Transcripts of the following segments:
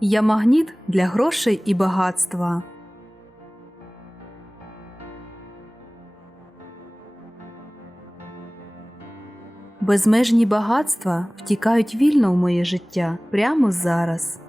Я магніт для грошей і багатства. Безмежні багатства втікають вільно в моє життя прямо зараз.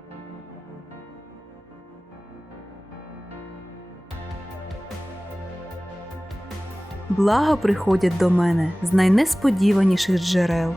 Блага приходять до мене з найнесподіваніших джерел.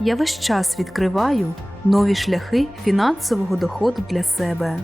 Я весь час відкриваю нові шляхи фінансового доходу для себе.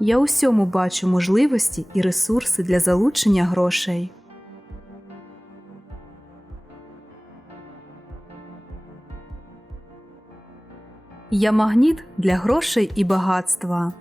Я усьому бачу можливості і ресурси для залучення грошей. Я магніт для грошей і багатства.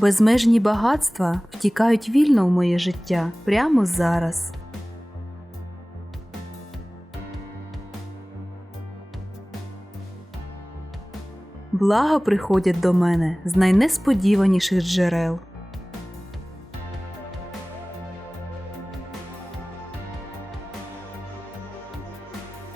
Безмежні багатства втікають вільно в моє життя прямо зараз. Блага приходять до мене з найнесподіваніших джерел.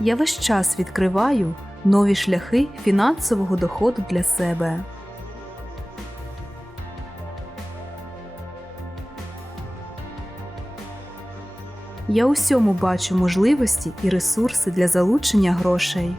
Я весь час відкриваю нові шляхи фінансового доходу для себе. Я усьому бачу можливості і ресурси для залучення грошей.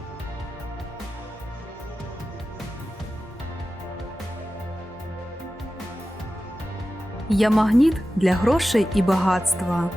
Я магніт для грошей і багатства.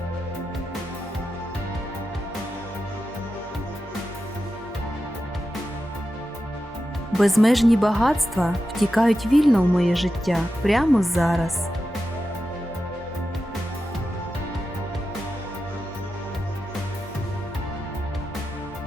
Безмежні багатства втікають вільно в моє життя прямо зараз.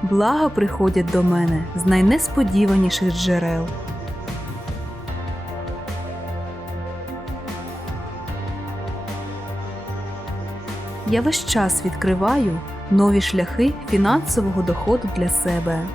Блага приходять до мене з найнесподіваніших джерел. Я весь час відкриваю нові шляхи фінансового доходу для себе.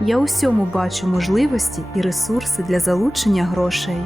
Я усьому бачу можливості і ресурси для залучення грошей.